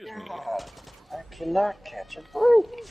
Excuse me. God, I cannot catch a break.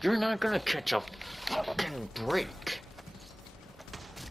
You're not gonna catch a fucking break.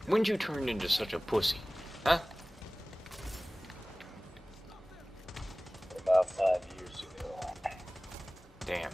When'd you turn into such a pussy? Huh? About five years ago, Damn.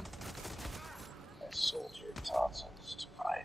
I sold your tonsils to buy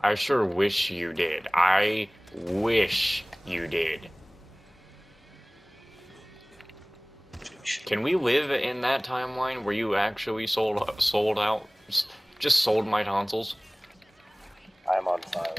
I sure wish you did. I wish you did. Can we live in that timeline where you actually sold sold out, just sold my tonsils? I'm on fire.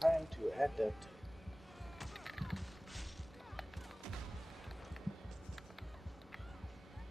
Time to adapt.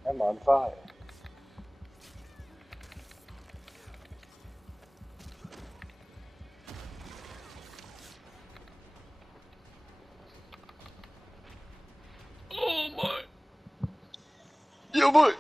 I'm on fire. Yeah, boy.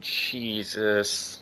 Jesus.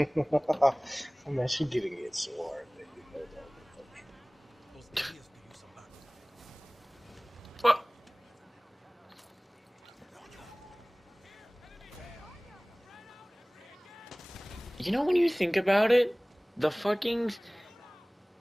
actually getting it so hard that you know that. What? You know when you think about it, the fucking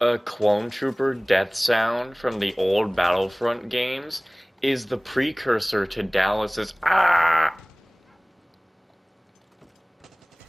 uh, clone trooper death sound from the old Battlefront games is the precursor to Dallas's ah.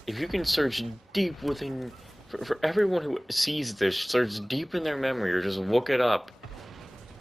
If you can search deep within, for, for everyone who sees this, search deep in their memory or just look it up.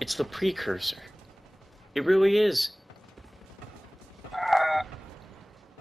It's the precursor. It really is.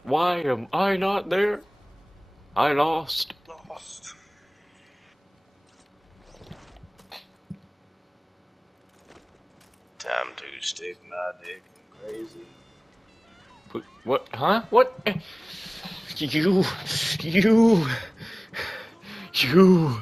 Why am I not there? I lost. Lost. Time to stick my dick crazy. What? what huh? What? You, you, you,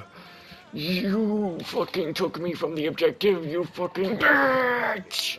you fucking took me from the objective, you fucking bitch!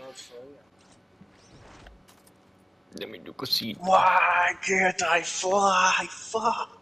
Let me do a seat. Why can't I fly? Fuck.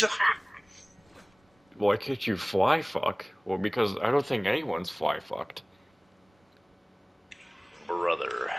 Why can't you fly fuck? Well, because I don't think anyone's fly fucked. Brother.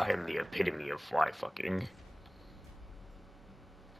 I am the epitome of fly fucking.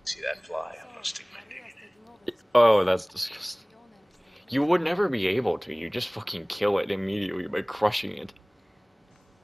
See that fly? I'm gonna stick my dick in it. Oh, that's disgusting. You would never be able to. You just fucking kill it immediately by crushing it.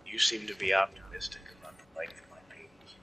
You seem to be optimistic about the length of my penis.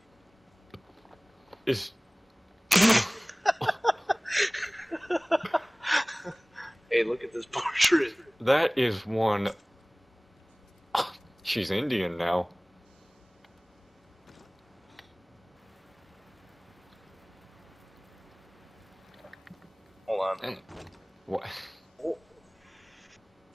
Is Hey, look at this portrait. that is one? She's Indian now. Hold on. And what?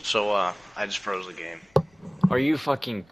So, uh, I just froze the game. Are you fucking?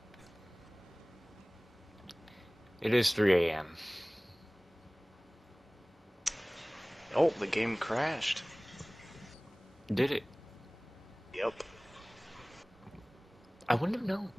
It is 3 a.m. Oh, the game crashed. Did it? Yep. I wouldn't have known.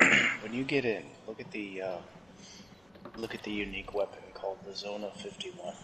When you get in, look at the, uh, look at the unique weapon called the Zona 51.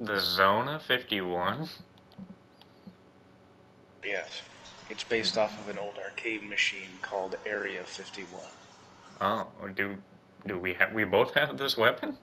The Zona 51. Yes. It's based off of an old arcade machine called Area 51. Oh, do do we have? We both have this weapon?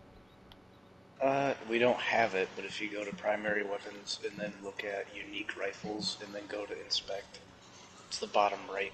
Uh, we don't have it, but if you go to primary weapons and then look at unique rifles and then go to inspect, it's the bottom right.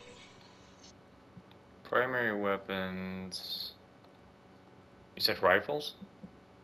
Primary weapons. You said rifles?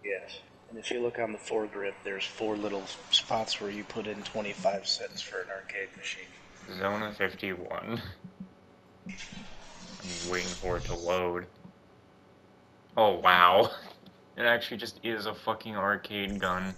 Yes. And if you look on the foregrip, there's four little spots where you put in 25 cents for an arcade machine. Zona 51. I'm waiting for it to load. Oh wow. It actually just is a fucking arcade gun.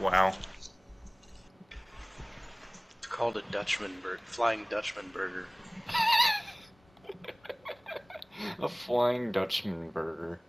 Wow. It's called a Dutchman burger, Flying Dutchman burger. a Flying Dutchman burger.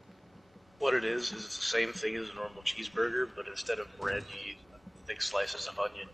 What it is is it's the same thing as a normal cheeseburger, but instead of bread, you eat thick slices of onion.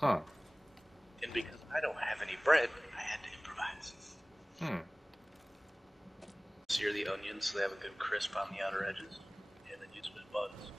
Huh. And because I don't have any bread, I had to improvise. Hmm. Sear the onions so they have a good crisp on the outer edges, and then use them as buns.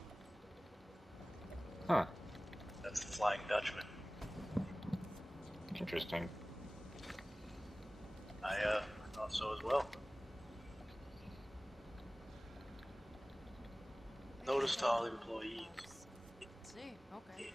Huh. That's the Flying Dutchman. Interesting. I uh, thought so as well. Notice to all employees. See, okay.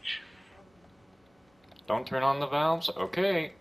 Don't turn on the valves? Okay.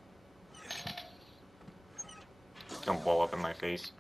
Don't blow up in my face.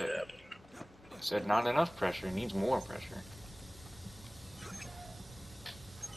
Let's make sick. it happen. Said not enough pressure, needs more pressure.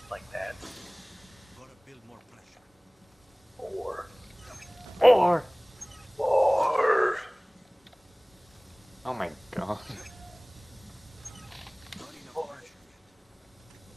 Like that. Gotta build more pressure. Or. Or! Or. Oh my god. Not enough pressure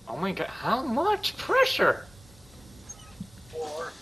Oh my god, how much pressure? Or.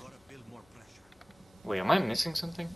Gotta build more pressure. Wait, am I missing something?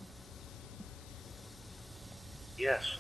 Yes.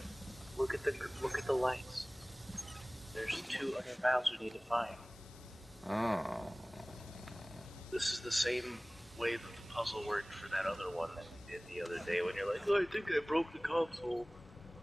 Look at the look at the lights. There's two other valves we need to find. Oh. This is the same way that the puzzle worked for that other one that we did the other day when you're like, oh, I think I broke the console.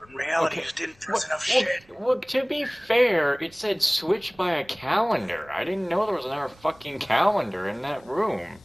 In reality, Okay. just didn't press enough well, shit. well, to be fair, it said switch by a calendar. I didn't know there was another fucking calendar in that room.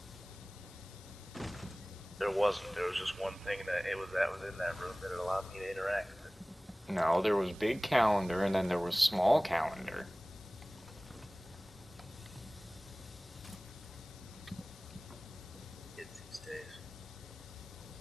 There wasn't. There was just one thing that it was that was in that room that it allowed me to interact with it. No, there was big calendar and then there was small calendar. Kids these days.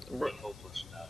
Being hopeless without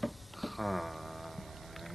me. Huh.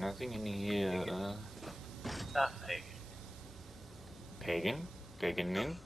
Nothing in here. Nothing. Pagan? Pagan Min?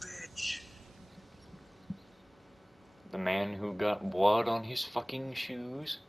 The man who got blood on his fucking shoes?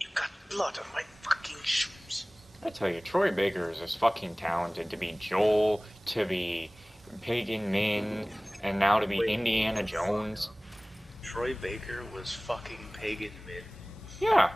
You got blood on my fucking shoes. I tell you, Troy Baker is as fucking talented to be Joel, to be Pagan Min, and now to be Wait. Indiana Jones. Troy Baker was fucking Pagan Min. Yeah.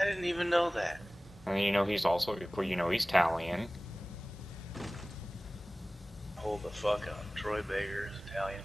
I didn't even know that. And you know he's also, you know, he's Italian. The fuck up. Troy Baker is Italian.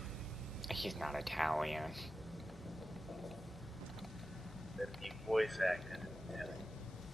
He's not Italian. Then he voice acted. Yeah.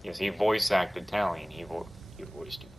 Yes, he voice acted Italian. He, vo- he voiced it.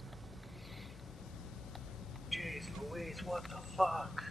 Jeez Louise, what the fuck?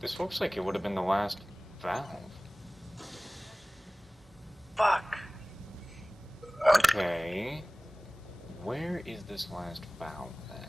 This looks like it would have been the last valve. Fuck! Okay. Where is this last valve then?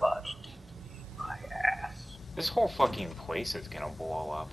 Ass. This whole fucking place is gonna blow up.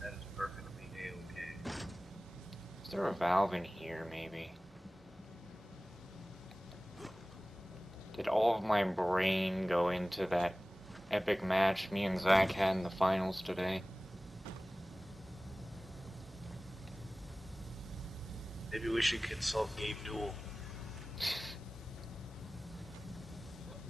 That is perfectly okay. Is there a valve in here, maybe? Did all of my brain go into that epic match me and Zach had in the finals today? Maybe we should consult Gabe Newell.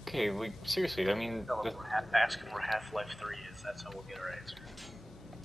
Okay, like, seriously, I mean, Tell the, him we're half, ask him where Half Life 3 is. That's how we'll get our answer.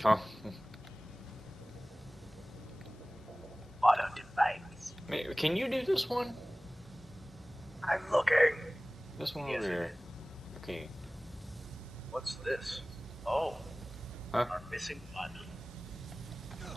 huh? Auto device. Wait, Can you do this one? I'm looking. This one Yes, over here. Okay. What's this? Oh. Huh? Our missing button.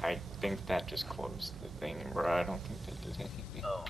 I think that just closed the thing, bro. I don't think that did anything. Oh.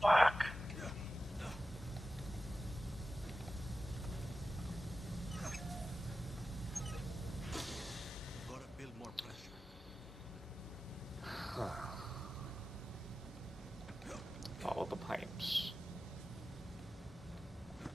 Fuck. Gotta build more pressure. Follow the pipes.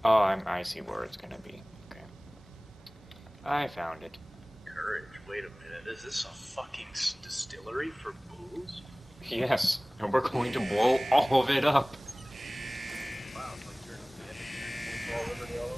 Oh, I'm, I see where it's gonna be. Okay. I found it. Courage. Wait a minute. Is this a fucking distillery for booze? Yes, and we're going to blow all of it up. Wow, like you're in all over the all over.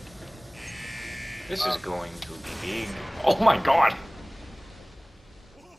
This is going to be big. Oh my god! Oh!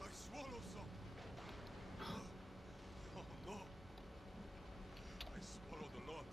I swallowed some! Oh no! I swallowed a lot.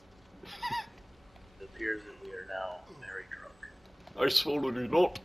The appears that we are now very drunk. I swallowed it not.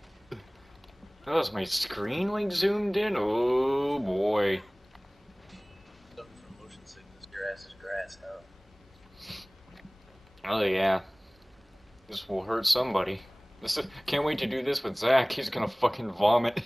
Oh, is my screen like zoomed in? Oh boy. Something from motion sickness. Your ass is grass now. Oh yeah. This will hurt somebody. This is, can't wait to do this with Zach. He's gonna fucking vomit.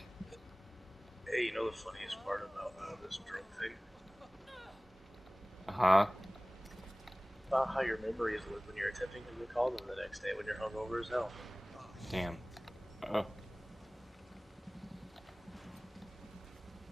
Hey, you know the funniest part about uh, this drug thing? Uh huh. About how your memories look when you're attempting to recall them the next day when you're hungover as hell. Damn. Oh.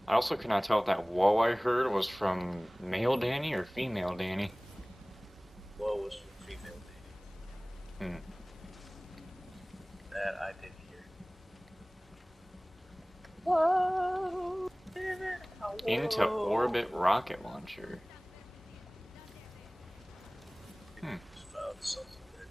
I also cannot tell if that whoa I heard was from male Dani or female Dani. Whoa was from female Dani. Hmm. That I did hear. Whoa! Into orbit rocket launcher. Hmm. Found something that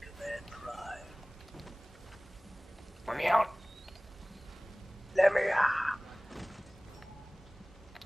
command cry. Let me out. Let me out!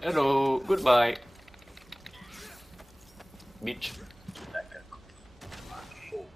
Hello. Goodbye. Bitch. That got cool.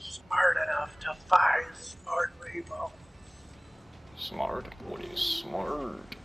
Smart enough to find smart people. Smart. What is smart?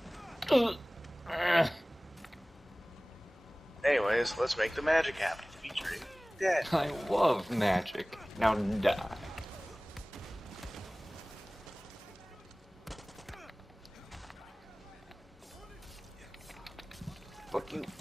Anyways, let's make the magic happen featuring Dead. I love magic. Now die.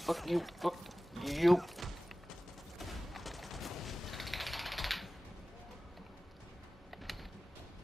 Fuck you, fuck you.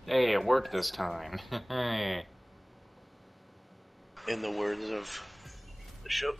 Hey, it worked this time. Hey. In the words of the show,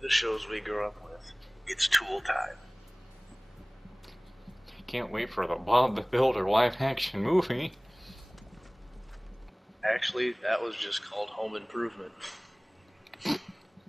the shows we grew up with, it's tool time. Can't wait for the Bob the Builder live action movie. Actually, that was just called Home Improvement.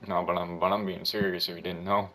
No, but I'm but I'm being serious if you didn't know.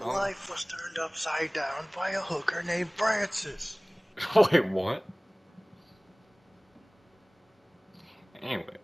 My life was turned upside down by a hooker named Francis. Wait, what? Anyway,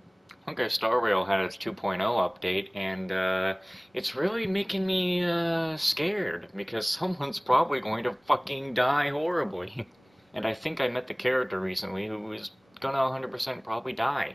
okay, Star Rail had its 2.0 update, and uh, it's really making me uh, scared because someone's probably going to fucking die horribly. And I think I met the character recently who is gonna 100% probably die.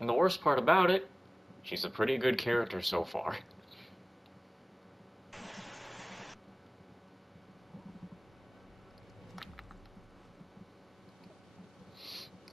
And the worst part about it, she's a pretty good character so far.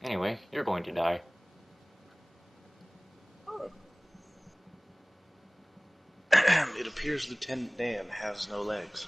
Anyway, you're going to die. it appears Lieutenant Dan has no legs.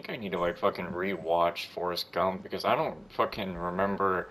Think I need to like fucking rewatch Forrest Gump because I don't fucking remember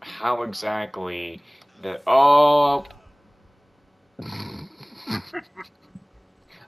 how exactly the oh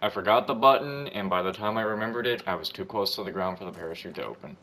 I forgot the button and by the time I remembered it I was too close to the ground for the parachute to open.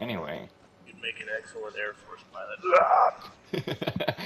Anyway. You'd make an excellent Air Force pilot.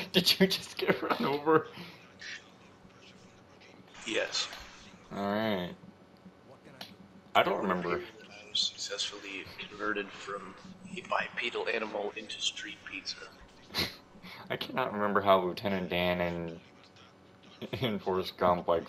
Did you just get run over? Yes. Alright. What can I do? I don't remember. I was successfully converted from a bipedal animal into street pizza. I cannot remember how Lieutenant Dan and and Forrest Gump like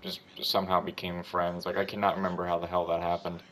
just somehow became friends. Like I cannot remember how the hell that happened.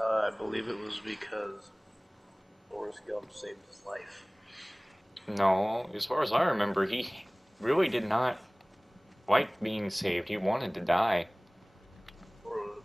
Uh, I believe it was because Forrest Gump saved his life. No, as far as I remember, he really did not like being saved. He wanted to die.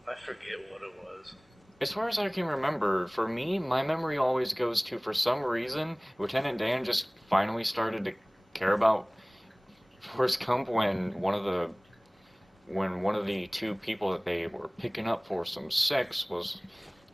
I forget what it was. As far as I can remember, for me, my memory always goes to for some reason, Lieutenant Dan just finally started to care about Forrest Gump when one of the when one of the two people that they were picking up for some sex was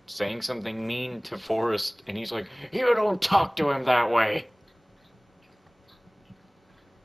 saying something mean to Forrest, and he's like, "You don't talk to him that way."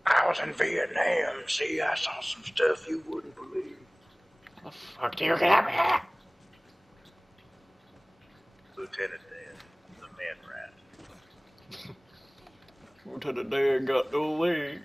I was in Vietnam. See, I saw some stuff you wouldn't believe. How the fuck do you get up here? Lieutenant Dan, the man rat. Lieutenant Dan got no legs.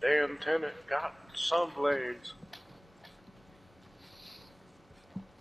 Dan Tennant got some legs.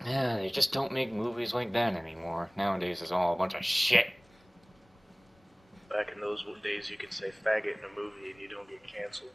Yeah, they just don't make movies like that anymore. Nowadays, it's all a bunch of shit. Back in those days, you could say faggot in a movie and you don't get canceled.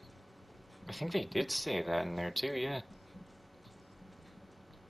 I think they did say that in there too, yeah.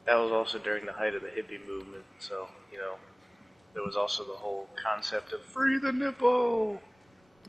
That was also during the height of the hippie movement, so, you know, there was also the whole concept of free the nipple!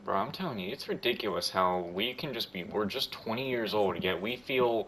Bro, I'm telling you, it's ridiculous how we can just be, we're just 20 years old, yet we feel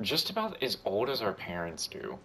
just about as old as our parents do.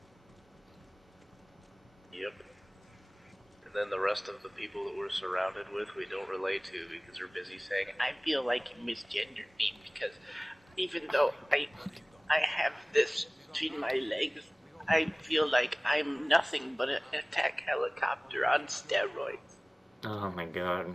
Yep. And then the rest of the people that we're surrounded with, we don't relate to because we're busy saying, I feel like you misgendered me because even though I, I have this between my legs, I feel like I'm nothing but an attack helicopter on steroids. Oh my god.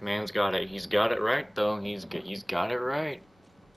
Man's got it. He's got it right though. He's he's got it right.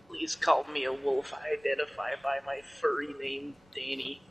Please call me a wolf. I identify by my furry name, Danny.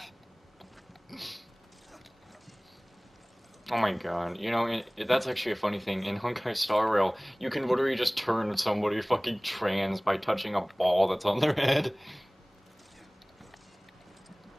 Oh my god, you know, it, it- that's actually a funny thing. In Honkai Star Rail, you can literally just turn somebody fucking trans by touching a ball that's on their head.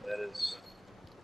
That is.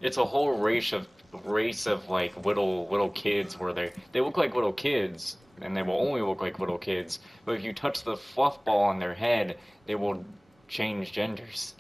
It's a whole race of race of like little little kids where they they look like little kids and they will only look like little kids. But if you touch the fluff ball on their head, they will change genders.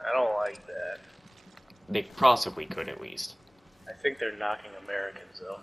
I don't like that. They possibly could at least. I think they're knocking Americans, though.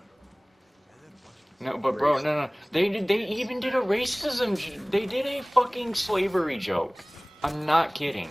No, but bro, no, no. They did. They even did a racism. They did a fucking slavery joke. I'm not kidding.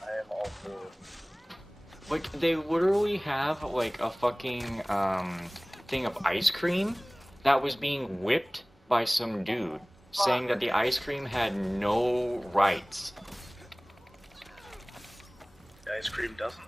I am all for it. Like they literally have like a fucking um thing of ice cream that was being whipped by some dude saying that the ice cream had no rights. The ice cream doesn't have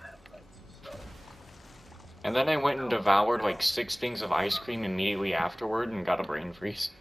lights, so. And then I went and devoured like six things of ice cream immediately afterward and got a brain freeze.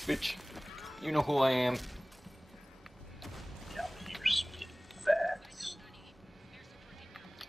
Bitch, you know who I am.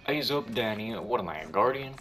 Eyes up, Danny. What am I, a guardian?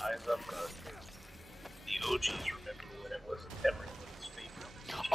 Eyes up, uh, the OGs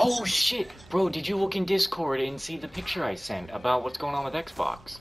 Oh shit! Bro, did you look in Discord and see the picture I sent about what's going on with Xbox?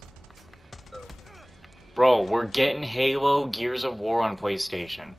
Bro, we're getting Halo Gears of War on PlayStation.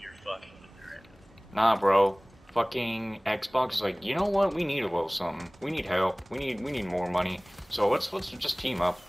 You're fucking ignorant. Nah, bro. Fucking Xbox is like, you know what? We need a little something. We need help. We need we need more money. So let's let's just team up.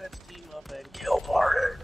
Let's team up and kill party.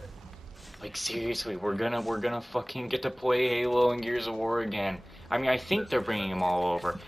Like seriously, we're gonna we're gonna fucking get to play Halo and Gears of War again. I mean, I think they're bringing them all over.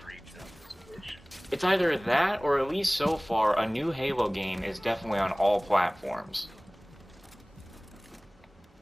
It's either that or at least so far, a new Halo game is definitely on all platforms.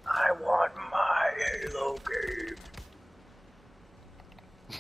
I want my Halo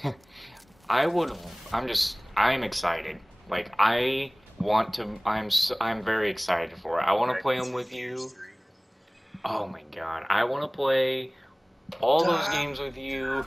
game. I would. I'm just. I'm excited. Like I want to. I'm. So, I'm very excited for it. I want to play them with you. Oh my god. I want to play all those games with you.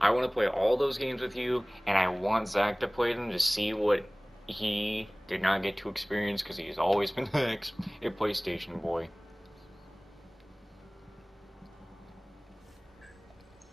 I want to play all those games with you, and I want Zach to play them to see what he did not get to experience because he's always been the ex- a PlayStation boy.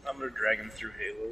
I'm gonna drag him through Halo,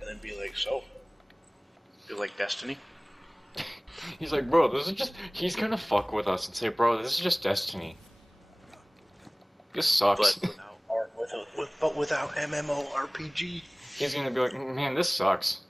and then be like, so, feel like Destiny? He's like, bro, this is just. He's gonna fuck with us and say, bro, this is just Destiny. This sucks. But without, without, with, but without MMORPG. He's gonna be like, man, this sucks.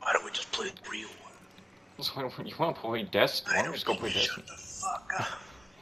Why don't we just play the real one? So you want to play Destiny? Why don't you just go play Shut the fuck up.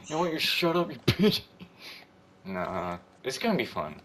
You know what? You shut up, you bitch. Nah, it's gonna be fun.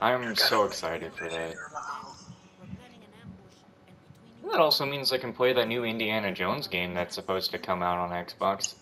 I'm so excited for that. We're planning an ambush, and between you That also means I can play that new Indiana Jones game that's supposed to come out on Xbox.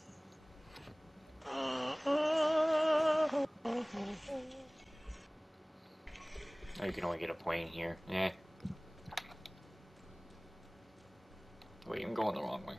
Oh, you can only get a plane here. Eh. Wait, I'm going the wrong way.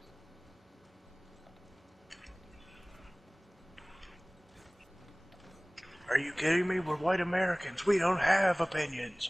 Are you kidding me? We're white Americans. We don't have opinions.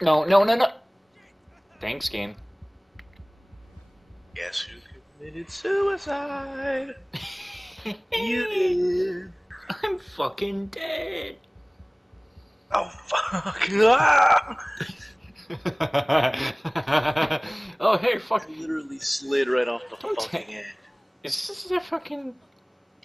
No, no, no, no. Thanks, game. Guess who committed suicide? Did. I'm fucking dead. Oh fuck. Ah! oh, hey, fuck. Literally slid right off the Don't fucking edge. Is this a fucking.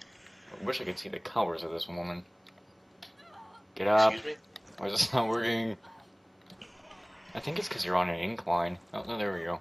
I wish I could see the colors of this woman. Get up. Excuse me? Why is this not working? I think it's because you're on an incline. Oh, no, there we go.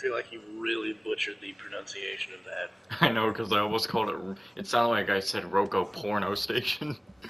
Feel like you really butchered the pronunciation of that. I know, because I almost called it. It sounded like I said Roko Porno Station.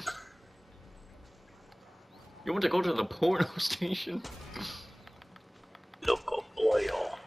you want to go to the porno station? Loco oil.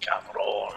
Cabrón.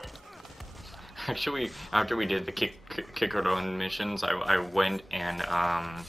Actually, after we did the kick, kick Kikoron missions, I, I went and um,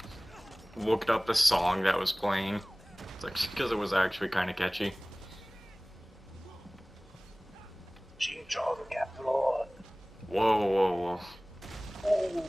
looked up the song that was playing. It's like because it was actually kind of catchy. Chinchón cabrón. Whoa, whoa, whoa!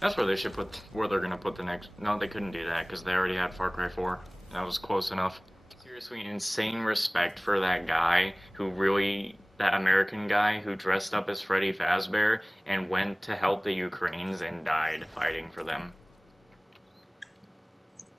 That's where they should put. Where they're gonna put the next. No, they couldn't do that because they already had Far Cry 4. That was close enough. Seriously, insane respect for that guy who really. That American guy who dressed up as Freddy Fazbear and went to help the Ukrainians and died fighting for them.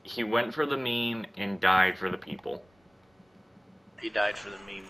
He went for the meme and died for the people. He died for the meme.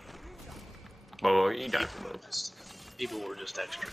Oh, you died for People were just, people were just extra.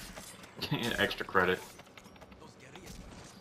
extra credit.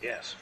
Yes.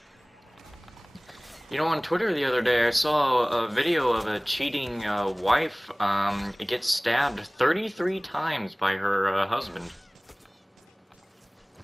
You know, on Twitter the other day, I saw a video of a cheating uh, wife. Um, it gets stabbed 33 times by her uh, husband.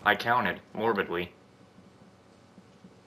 I counted morbidly.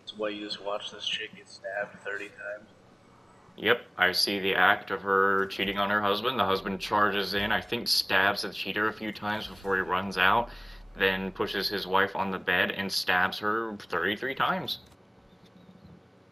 That's why you just watch this chick get stabbed 30 times. Yep, I see the act of her cheating on her husband. The husband charges in, I think stabs the cheater a few times before he runs out, then pushes his wife on the bed and stabs her 33 times.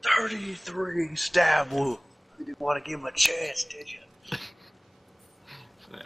33 stab wound. You didn't want to give him a chance, did you?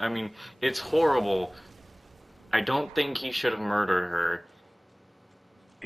I mean, it's horrible. I don't think he should have murdered her,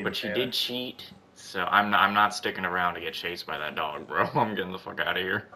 but she did cheat. So I'm not, I'm not sticking around to get chased by that dog, bro. I'm getting the fuck out of here.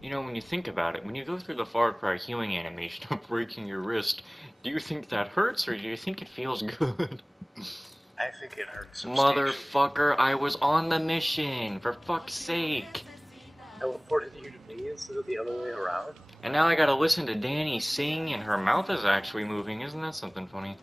You know, when you think about it, when you go through the Far Cry healing animation of breaking your wrist, do you think that hurts or do you think it feels good? I think it hurts. Motherfucker, I was on the mission, for fuck's sake. Teleported you to me instead of the other way around? And now I gotta listen to Dani sing and her mouth is actually moving. Isn't that something funny?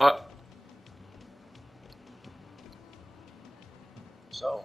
Uh, So,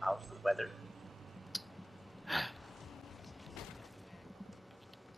how's the weather?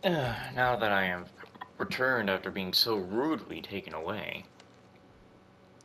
Uh, now that I am returned after being so rudely taken away.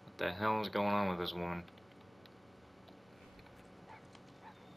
What the hell is going on with this woman?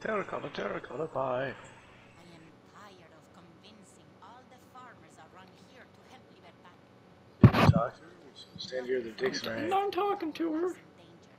Terracotta, terracotta pie. I am tired of convincing all the farmers around here to help Libertad. Talk to her. Stand here the dicks in her hand. I'm talking to her. Is in danger.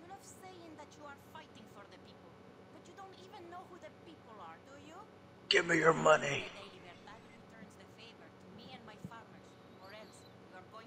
You love saying that you are fighting for the people, but you don't even know who the people are, do you? Give me your money. The day Libertad returns the favor to me and my farmers, or else me your money.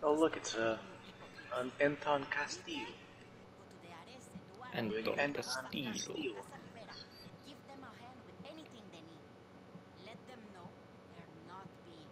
Oh, look, it's, uh. An Anton Castillo. Go to the Ares Eduardo. And Doing Anton Castillo. Castillo. Casa Rivera. Give them a hand with anything they need. Let them know they're not being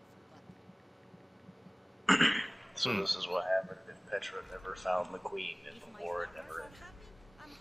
forgotten. So this is what happened if Petra never found the queen and the my war never ended.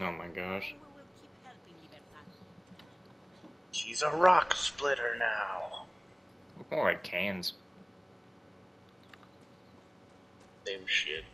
Oh my gosh. and we will keep helping Libertad. She's a rock splitter now. Look More like cans. Same shit.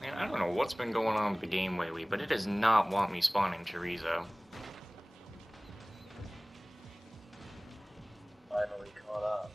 Man, I don't know what's been going on with the game lately, but it does not want me spawning chorizo. Finally caught up.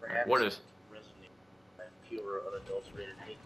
Perhaps What is- Resident Evil and pure unadulterated hate.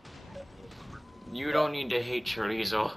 You don't need to hate chorizo.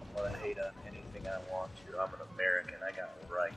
I'm gonna hate on anything I want to. I'm an American. I got rights.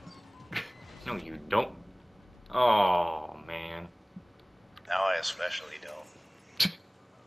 No, you don't. Oh, man. Now I especially don't.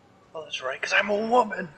well, that's right, because I'm a woman.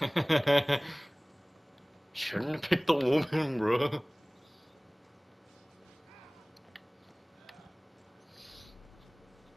Shouldn't have picked the woman, bro.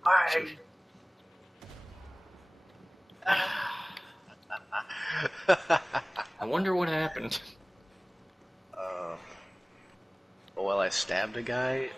I. I wonder what happened. uh, well, I stabbed a guy,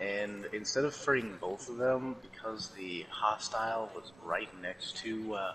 and instead of freeing both of them, because the hostile was right next to uh,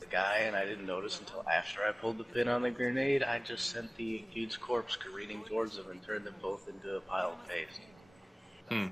the guy, and I didn't notice until after I pulled the pin on the grenade, I just sent the dude's corpse careening towards them and turned them both into a pile of paste. Hmm.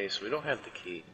Hey, so we don't have the key.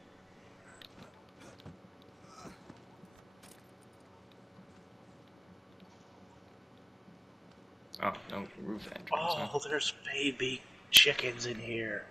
Oh, no roof entrance. huh? Oh, there's baby chickens in here,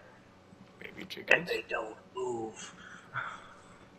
Baby chickens? and they don't move.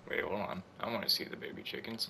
Wait, hold on. I want to see the baby chickens.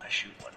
I shoot one.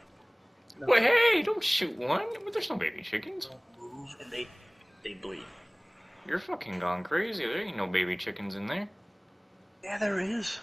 No, Wait, hey, don't shoot one. There's no baby chickens. don't move, and they they bleed. You're fucking gone crazy. There ain't no baby chickens in there. Yeah, there is.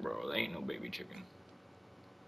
Bro, there ain't no baby chicken.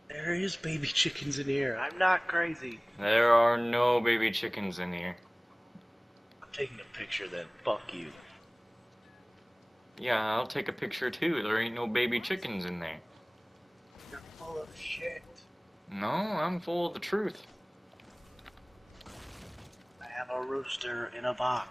There is baby chickens in here. I'm not crazy. There are no baby chickens in here. I'm taking a picture then. Fuck you. Yeah, I'll take a picture too. There ain't no baby chickens in there. You're full of shit. No, I'm full of the truth. I have a rooster in a box.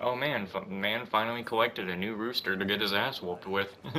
Oh man, f- man finally collected a new rooster to get his ass whooped with.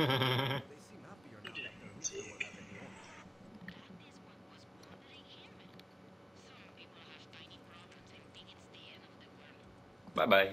Bye bye.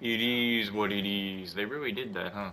It is what it is. They really did that, huh?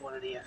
What it is.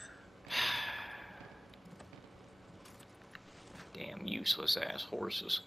Damn useless ass horses.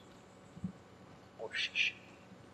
Shit.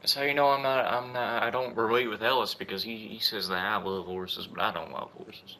That's how you know I'm not. I'm not. I don't relate with Ellis because he he says that I love horses, but I don't love horses.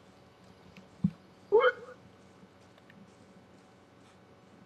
What?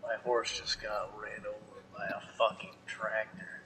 My horse just got ran over by a fucking tractor.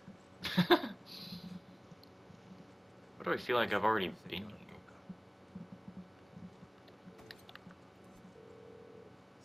what do I feel like I've already been?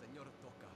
Señor Toca,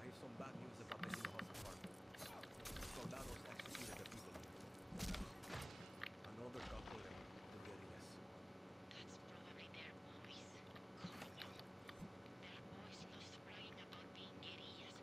I have some bad news about the Hinojosa farm. Soldados executed the people. Another couple of the guerrillas. That's probably their boys. Oh no. Their boys lost bragging about being guerrillas.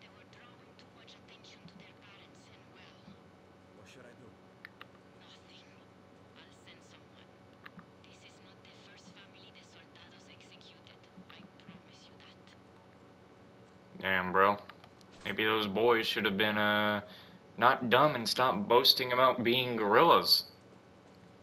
They were drawing too much attention to their parents and well, What should I do? nothing. I'll send someone. This is not the first family the soldados executed. I promise you that. Damn, bro. Maybe those boys should have been uh not dumb and stopped boasting about being gorillas.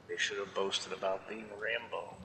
They should have boasted about being Rambo.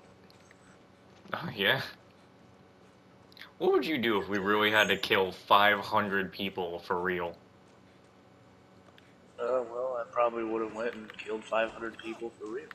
Oh yeah. What would you do if we really had to kill 500 people for real? Uh, well, I probably would have went and killed 500 people for real.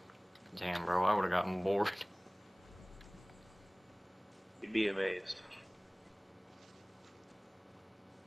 Damn, bro, I would have gotten bored. You'd be amazed.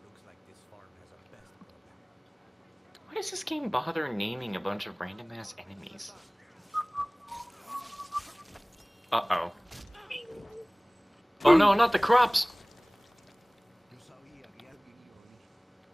Looks like this farm has a pest problem. Why does this game bother naming a bunch of random ass enemies? Uh oh. Oh no, not the crops! Yo sabía que alguien iba a venir.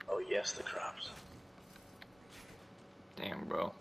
Oh, yes, the crops. Damn, bro.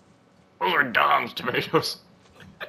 Those are Dom's tomatoes.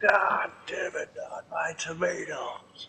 God damn it, not my tomatoes.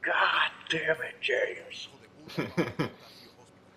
God damn it, James. So the bullet Casio hospital.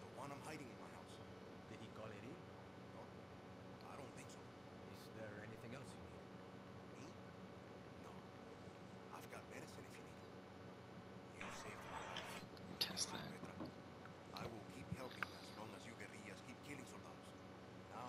The one I'm hiding in my house. Did he call it in? No. I don't think so. Is there anything else you need? Me? No. I've got medicine if you need it. You saved my life. Test that. Petra. I will keep helping as long as you guerrillas keep killing soldados. Now,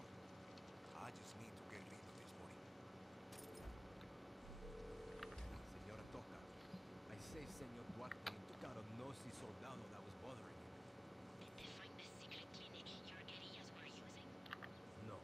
I just need to get rid of this body. Señora Toca, I say Señor Duarte took out a nosy soldado that was bothering him. Did they find the secret clinic your guerrillas were using? No.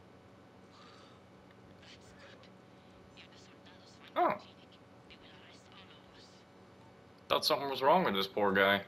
That's good. If the soldados find Oh. the clinic, they will arrest all of us. Thought something was wrong with this poor guy.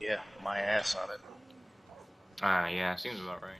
Yeah, my ass on it. Ah, yeah, seems about right.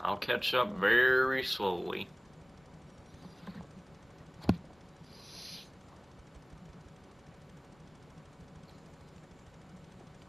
I'll catch up very slowly.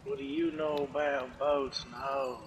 What do you know about boats? No.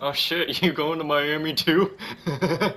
Oh shit, you going to Miami too? Hell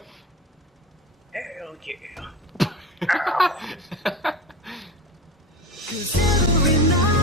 yeah. Cause every night